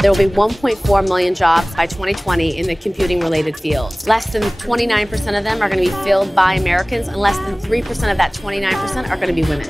There will be 1.4 million jobs by 2020 in the computing related fields. Less than 29% of them are going to be filled by Americans, and less than 3% of that 29% are going to be women.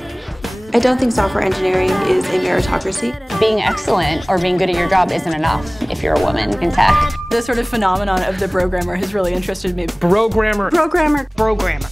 I don't think software engineering is a meritocracy. Being excellent or being good at your job isn't enough if you're a woman in tech. The sort of phenomenon of the programmer has really interested me. Programmer. Programmer. Programmer.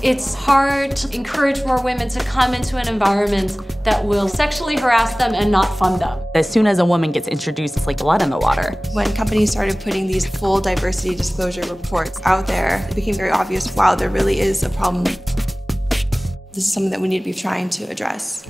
It's hard to encourage more women to come into an environment that will sexually harass them and not fund them. As soon as a woman gets introduced, it's like blood in the water. When companies started putting these full diversity disclosure reports out there, it became very obvious, wow, there really is a problem this is something that we need to be trying to address.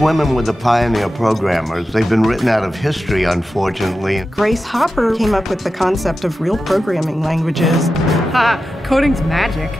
Women were the pioneer programmers. They've been written out of history, unfortunately. Grace Hopper came up with the concept of real programming languages. Ha, coding's magic.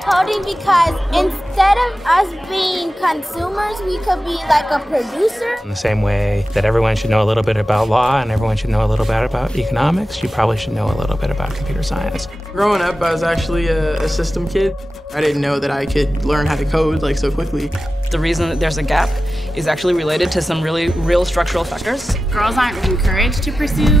I coding because instead of us being consumers, we could be like a producer. In the same way that everyone should know a little bit about law and everyone should know a little bit about economics, you probably should know a little bit about computer science. Growing up, I was actually a, a system kid. I didn't know that I could learn how to code like so quickly. The reason that there's a gap is actually related to some really real structural factors. Girls aren't encouraged to pursue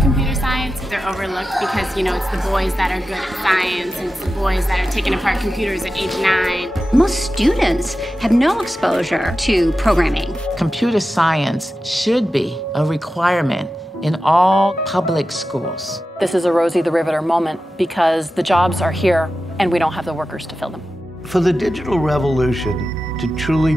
computer science. They're overlooked because, you know, it's the boys that are good at science and it's the boys that are taking apart computers at age nine. Most students have no exposure to programming. Computer science should be a requirement in all public schools. This is a Rosie the Riveter moment because the jobs are here and we don't have the workers to fill them. For the digital revolution to truly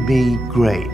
be great,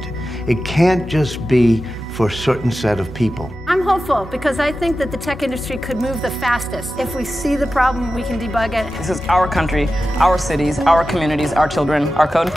it can't just be for a certain set of people. I'm hopeful because I think that the tech industry could move the fastest. If we see the problem, we can debug it. This is our country, our cities, our communities, our children, our code.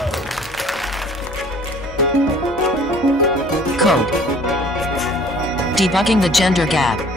Code. Debugging the gender gap.